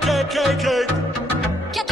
cake, cake, cake, cake. Cake,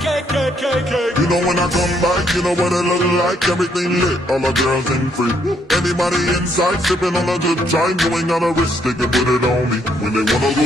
cake, cake, cake, cake. You know when I come back, you know what it look like Everything lit, all the girls in free Anybody inside, sipping on a good time You ain't got a risk, they can put it on me When they wanna go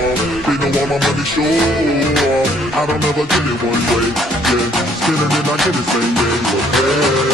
off, they know all my money show off I don't ever get it one way, yeah Spinning and I get it same day, but hey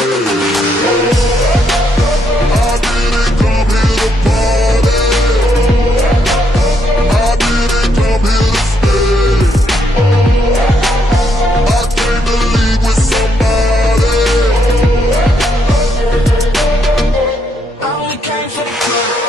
change.